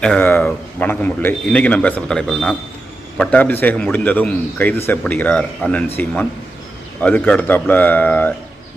வணக்கம் முரளி. இன்றைக்கி நம்ம பேசுகிற தலைப்புனா பட்டாபிஷேகம் முடிந்ததும் கைது செய்யப்படுகிறார் அண்ணன் சீமான். அதுக்கு அடுத்தாப்புல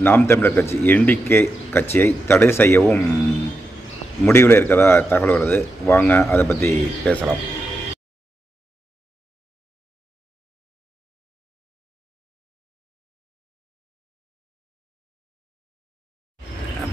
நாம் தமிழர் கட்சி என்டிகே கட்சியை தடை செய்யவும் முடிவில் இருக்கதா தகவல் வருது. வாங்க அதை பற்றி பேசலாம்.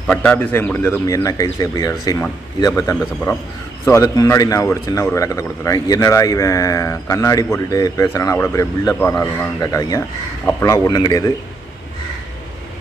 பட்டாபிஷேகம் முடிந்ததும் என்ன கைது செய்யப்படுகிறார் சீமான்? இதை பற்றி தான் பேச போகிறோம் ஸோ அதுக்கு முன்னாடி நான் ஒரு சின்ன ஒரு விளக்கத்தை கொடுத்துறேன். என்னடா இவன் கண்ணாடி போட்டுட்டு பேசுகிறான் அவ்வளோ பெரிய பில்டப் கேட்காதீங்க. அப்போல்லாம் ஒன்றும் கிடையாது.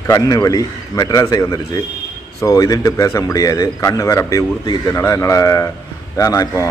கண்ணு வலி மெட்ராஸை வந்துடுச்சு ஸோ இதுன்ட்டு பேச முடியாது. கண் வேறு அப்படியே உறுத்திக்கிட்டதுனால என்னால் தான் நான் இப்போ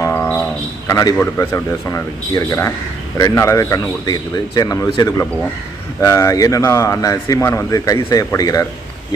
கண்ணாடி போட்டு பேச வேண்டிய சொன்ன இருக்கிறேன். ரெண்டு நாளாகவே கண்ணு உறுத்திக்கிட்டு சரி நம்ம விஷயத்துக்குள்ளே போவோம். என்னென்னா அண்ணன் சீமான் வந்து கைது செய்யப்படுகிறார்.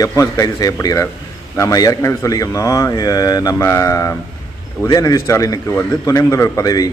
எப்போ கைது செய்யப்படுகிறார்? நம்ம ஏற்கனவே சொல்லியிருந்தோம் நம்ம உதயநிதி ஸ்டாலினுக்கு வந்து துணை முதல்வர் பதவி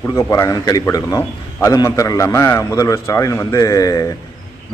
கொடுக்க போகிறாங்கன்னு கேள்விப்பட்டிருந்தோம். அது மாத்திரம் இல்லாமல் முதல்வர் ஸ்டாலின் வந்து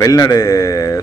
வெளிநாடு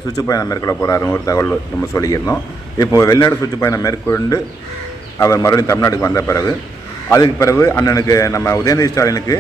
சுற்றுப்பயணம் மேற்கொள்ள போகிறாருன்னு ஒரு தகவல் நம்ம சொல்லியிருந்தோம். இப்போ வெளிநாடு சுற்றுப்பயணம் மேற்கொண்டு அவர் மறுபடியும் தமிழ்நாட்டுக்கு வந்த பிறகு அதுக்கு பிறகு அண்ணனுக்கு நம்ம உதயநிதி ஸ்டாலினுக்கு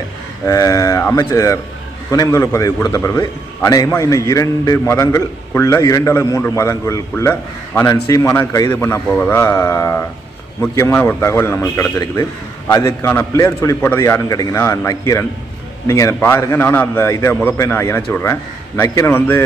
அமைச்சர் துணை முதல்வர் பதவி கொடுத்த பிறகு அநேகமாக இன்னும் இரண்டு மதங்களுக்குள்ள இரண்டு அல்லது மூன்று மதங்களுக்குள்ள அண்ணன் சீமானாக கைது பண்ண போவதா முக்கியமான ஒரு தகவல் நம்மளுக்கு கிடச்சிருக்குது. அதுக்கான பிளேயர் சொல்லி போட்டது யாருன்னு கேட்டிங்கன்னா நக்கீரன். நீங்கள் பாருங்கள் நானும் அந்த இதை முத போய் நான் இணைச்சி விட்றேன். நக்கீரன் வந்து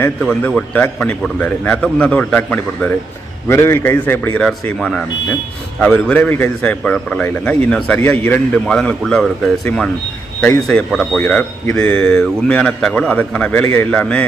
நேற்று வந்து ஒரு டேக் பண்ணி போட்டிருந்தாரு. நேற்று முன்னாடி ஒரு டேக் பண்ணி போட்டிருந்தாரு. விரைவில் கைது செய்யப்படுகிறார் சீமான் அவர் விரைவில் கைது செய்யப்படப்படலாம் இல்லைங்க. இன்னும் சரியாக இரண்டு மாதங்களுக்குள்ளே அவருக்கு சீமான் கைது செய்யப்பட போகிறார். இது உண்மையான தகவல். அதற்கான வேலைகள் எல்லாமே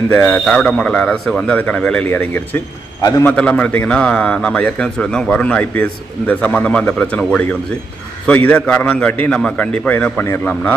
இந்த திராவிட மாடல் அரசு வந்து அதுக்கான வேலையில் இறங்கிருச்சு. அது மட்டும் இல்லாமல் எடுத்திங்கன்னா நம்ம ஏற்கனவே சொல்லியிருந்தோம் வருண் ஐபிஎஸ் இந்த சம்மந்தமாக இந்த பிரச்சனை ஓடி இருந்துச்சு. ஸோ இதை காரணம் காட்டி நம்ம கண்டிப்பாக என்ன பண்ணிடலாம்னா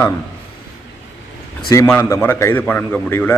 சீமானந்த முறை கைது பண்ணுங்கிற முடிவில்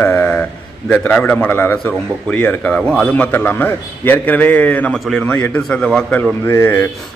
இந்த திராவிட மாடல் அரசு ரொம்ப குறியாக இருக்கிறதாகவும் அது மட்டும் இல்லாமல் ஏற்கனவே நம்ம சொல்லியிருந்தோம் எட்டு சதவீத வாக்குகள் வந்து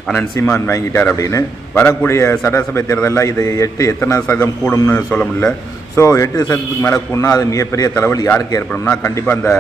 அண்ணன் சீமான் வாங்கிட்டார் அப்படின்னு. வரக்கூடிய சட்டசபை தேர்தலில் இதை எட்டு எத்தனை சதவீதம் கூடும்னு சொல்ல முடியல. ஸோ எட்டு சதவீதத்துக்கு மேலே கூடனா அது மிகப்பெரிய தலைவலி யாருக்கு ஏற்படும்னா கண்டிப்பாக அந்த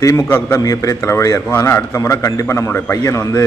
திமுகவுக்கு தான் மிகப்பெரிய தலைவலியாக இருக்கும். ஆனால் அடுத்த முறை கண்டிப்பாக நம்மளுடைய பையன் வந்து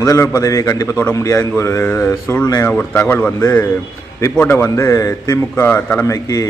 முதல்வர் பதவியை கண்டிப்பாக தொட முடியாதுங்கிற ஒரு சூழ்நிலை ஒரு தகவல் வந்து ரிப்போர்ட்டை வந்து திமுக தலைமைக்கு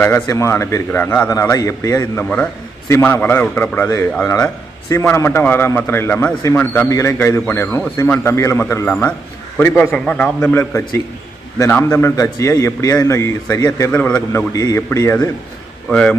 ரகசியமாக அனுப்பியிருக்கிறாங்க. அதனால் எப்படியா இந்த முறை சீமானை வளர விட்டுறப்படாது அதனால் சீமானை மட்டும் வளர மாத்திரம் இல்லாமல் சீமான் தம்பிகளையும் கைது பண்ணிடணும். சீமான் தம்பிகளை மாத்திரம் இல்லாமல் குறிப்பாக சொல்லணும்னா நாம் தமிழர் கட்சி. இந்த நாம் தமிழர் கட்சியை எப்படியா இன்னும் சரியாக தேர்தல் வரதுக்கு முன்னாடியே எப்படியாவது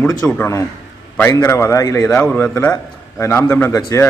முடிச்சு விட்டுறணும். பயங்கரவாதா இல்லை ஏதாவது ஒரு விதத்தில் நாம் தமிழர் கட்சியை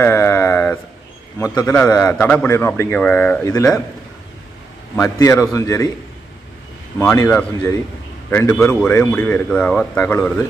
மொத்தத்தில் அதை தடை பண்ணிடணும் அப்படிங்கிற இதில் மத்திய அரசும் சரி மாநில அரசும் சரி ரெண்டு பேரும் ஒரே முடிவு இருக்கிறதாக தகவல் வருது.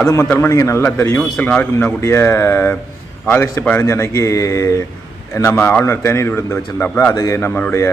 அது மாத்திரமா நீங்கள் நல்லா தெரியும். சில நாளுக்கு முன்னக்கூடிய ஆகஸ்ட் பதினஞ்சு அன்னைக்கு நம்ம ஆளுநர் தேநீர் விருந்து வச்சுருந்தாப்புல அது நம்மளுடைய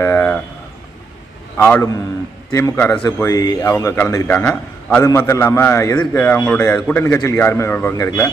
ஆளும் திமுக அரசு போய் அவங்க கலந்துக்கிட்டாங்க. அது மட்டும் இல்லாமல் எதிர்க்க அவங்களுடைய கூட்டணி கட்சியில் யாருமே பங்கெடுக்கல.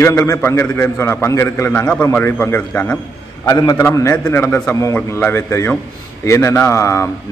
இவங்களுமே பங்கெடுத்துக்கலன்னு சொன்னால் பங்கெடுக்கலைன்னாங்க அப்புறம் மறுபடியும் பங்கெடுத்துட்டாங்க. அது மட்டும் இல்லாமல் நேற்று நடந்த சம்பவம் உங்களுக்கு நல்லாவே தெரியும். என்னென்னா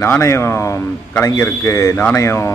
நாணயம் கலைஞருக்கு நாணயம்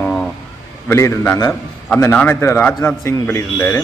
வெளியிட்டிருந்தாங்க. அந்த நாணயத்தில் ராஜ்நாத் சிங் வெளியிட்டிருந்தார்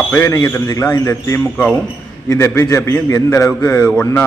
அப்போவே நீங்கள் தெரிஞ்சுக்கலாம் இந்த திமுகவும் இந்த பிஜேபியும் எந்த அளவுக்கு ஒன்றா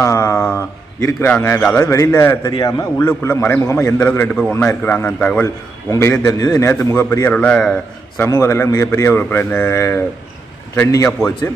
இருக்கிறாங்க. அதாவது வெளியில் தெரியாமல் உள்ளுக்குள்ளே மறைமுகமாக எந்த அளவுக்கு ரெண்டு பேரும் ஒன்றா இருக்கிறாங்கன்னு தகவல் உங்களுக்கே தெரிஞ்சது. நேற்று மிகப்பெரிய அளவில் சமூகத்தில் மிகப்பெரிய ஒரு ட்ரெண்டிங்காக போச்சு.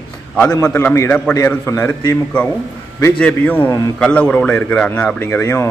அது மட்டும் இல்லாமல் எடப்பாடியாரும் சொன்னார் திமுகவும் பிஜேபியும் கள்ள உறவில் இருக்கிறாங்க அப்படிங்கிறதையும்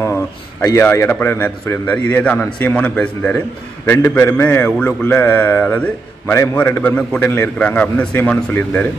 ஐயா எடப்பாடியார் நேற்று சொல்லியிருந்தார். இதே தான் அண்ணன் சீமானும் பேசியிருந்தார். ரெண்டு பேருமே உள்ளுக்குள்ளே அதாவது மறைமுகம் ரெண்டு பேருமே கூட்டணியில் இருக்கிறாங்க அப்படின்னு சீமானும் சொல்லியிருந்தார்.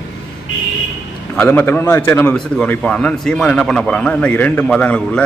அது மட்டும் சரி நம்ம விஷயத்துக்கு வரும் இப்போ அண்ணன் சீமான் என்ன பண்ண போகிறாங்கன்னா இன்னும் இரண்டு மாதங்களுக்குள்ள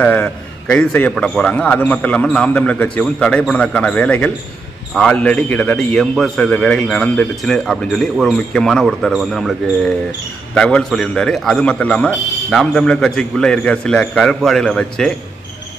கைது செய்யப்பட போகிறாங்க அது மட்டும் இல்லாமல் நாம் தமிழர் கட்சியும் தடை பண்ணதற்கான வேலைகள் ஆல்ரெடி கிட்டத்தட்ட எண்பது சதவீத வேலைகள் நடந்துடுச்சுன்னு அப்படின்னு சொல்லி ஒரு முக்கியமான ஒருத்தர் வந்து நம்மளுக்கு தகவல் சொல்லியிருந்தார். அது மட்டும் இல்லாமல் நாம் தமிழர் கட்சிக்குள்ளே இருக்கிற சில கருப்பாடுகளை வச்சு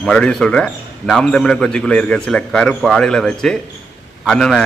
மறுபடியும் சொல்கிறேன் நாம் தமிழர் கட்சிக்குள்ளே இருக்கிற சில கருப்பு ஆடுகளை வச்சு அண்ணனை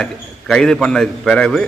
கைது பண்ணதுக்கு பிறகு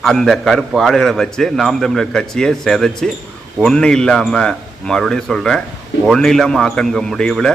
அந்த கருப்பு ஆடுகளை வச்சு நாம் தமிழர் கட்சியை செதைச்சு ஒன்றும் இல்லாமல் மறுபடியும் சொல்கிறேன் ஒன்றும் இல்லாமல் ஆக்கணுங்க முடிவில்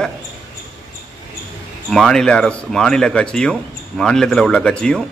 மாநில அரசு மாநில கட்சியும் மாநிலத்தில் உள்ள கட்சியும்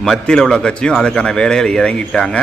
மத்தியில் உள்ள கட்சியும் அதுக்கான வேலைகளை இறங்கிட்டாங்க.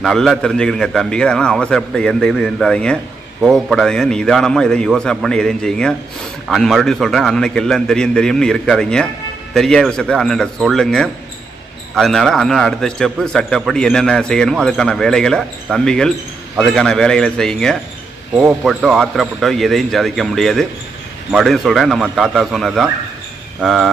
நல்லா தெரிஞ்சுக்கிடுங்க தம்பிகள் ஆனால் அவசரப்பட்டு எந்த இதுவும் இருந்தாதீங்க கோவப்படாதீங்க. நிதானமாக எதையும் யோசனை பண்ணி எதையும் செய்யுங்க. அண்ணன் மறுபடியும் சொல்கிறேன் அண்ணனுக்கு எல்லாம் தெரியும் தெரியும்னு இருக்காதீங்க. தெரியாத விஷயத்த அண்ணன் சொல்லுங்கள் அதனால் அண்ணன் அடுத்த ஸ்டெப்பு சட்டப்படி என்னென்ன செய்யணுமோ அதுக்கான வேலைகளை தம்பிகள் அதுக்கான வேலைகளை செய்யுங்க. கோவப்பட்டோ ஆத்திரப்பட்டோ எதையும் சாதிக்க முடியாது. மறுபடியும் சொல்கிறேன் நம்ம தாத்தா சொன்னது தான்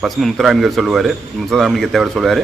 பசும முத்துராமிகள் சொல்லுவார் முத்துராமிக தேவர் சொல்லுவார்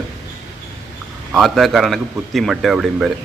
ஆத்தாக்காரனுக்கு புத்தி மட்டு அப்படிம்பார்.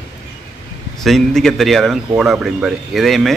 சிந்திக்க தெரியாதவன் கோடை அப்படிம்பார். எதையுமே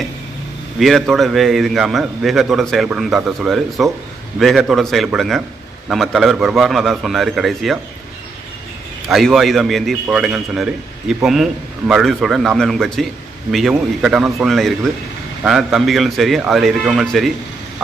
வீரத்தோட வே இதுங்காமல் வேகத்தோட செயல்படணும்னு தாத்தா சொல்லுவார். ஸோ வேகத்தோட செயல்படுங்க. நம்ம தலைவர் பிரபாகரன் தான் சொன்னார் கடைசியாக ஐவாயுதம் ஏந்தி போராடுங்கன்னு சொன்னார். இப்போவும் மறுபடியும் சொல்கிறேன் நாம் கட்சி மிகவும் இக்கட்டான சூழ்நிலை இருக்குது. ஆனால் தம்பிகளும் சரி அதில் இருக்கிறவங்களும் சரி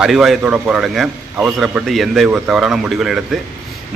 அறிவாயத்தோட போராடுங்க. அவசரப்பட்டு எந்த ஒரு தவறான முடிவுகளும் எடுத்து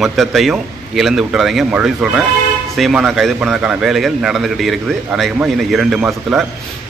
மொத்தத்தையும் இழந்து விட்டுறாதீங்க. மறுபடியும் சொல்கிறேன் சீமானா கைது பண்ணதுக்கான வேலைகள் நடந்துக்கிட்டு இருக்குது. அநேகமாக இன்னும் இரண்டு மாதத்தில்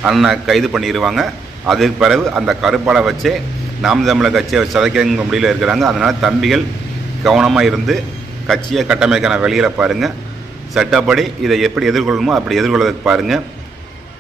அண்ணா கைது பண்ணிடுவாங்க அதுக்கு பிறகு அந்த கருப்பாடை வச்சே நாம் தமிழர் கட்சியை சதைக்கிற முடியல இருக்கிறாங்க. அதனால் தம்பிகள் கவனமாக இருந்து கட்சியை கட்டமைக்கான வழியில் பாருங்கள் சட்டப்படி இதை எப்படி எதிர்கொள்ளணுமோ அப்படி எதிர்கொள்வதற்கு பாருங்கள்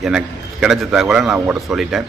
எனக்கு கிடைச்ச தகவலை நான் உங்கள்கிட்ட சொல்லிட்டேன்.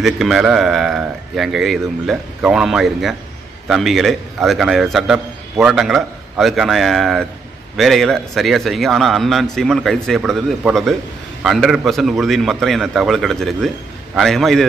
இதுக்கு மேலே என் கையில் எதுவும் இல்லை. கவனமாக இருங்க தம்பிகளே. அதுக்கான சட்ட போராட்டங்களை அதுக்கான வேலைகளை சரியாக செய்யுங்க. ஆனால் அண்ணன் சீமன் கைது செய்யப்படுறது போடுறது ஹண்ட்ரட் பர்சன்ட் உறுதின்னு மாத்திரம் எனக்கு தகவல் கிடச்சிருக்குது. அநேகமாக இது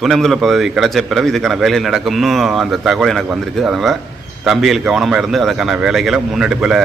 துணை முதல்வர் பதவி கிடைச்ச பிறகு இதுக்கான வேலைகள் நடக்கும்னு அந்த தகவல் எனக்கு வந்திருக்கு. அதனால் தம்பிகள் கவனமாக இருந்து அதுக்கான வேலைகளை முன்னெடுப்பில்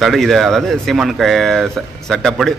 தடு இதை அதாவது சீமான் க சட்டப்படி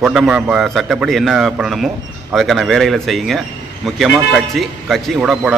போட்ட சட்டப்படி என்ன பண்ணணுமோ அதுக்கான வேலைகளை செய்யுங்க. முக்கியமாக கட்சி கட்சி உடப்பட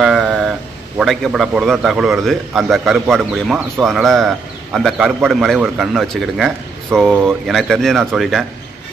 உடைக்கப்பட போகிறதா தகவல் வருது. அந்த கருப்பாடு மூலிமா ஸோ அதனால் அந்த கருப்பாடு மேலே ஒரு கண்ணை வச்சுக்கிடுங்க. ஸோ எனக்கு தெரிஞ்சதை நான் சொல்லிட்டேன்.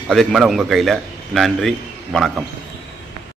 அதுக்கு மேலே உங்கள் கையில். நன்றி. வணக்கம்.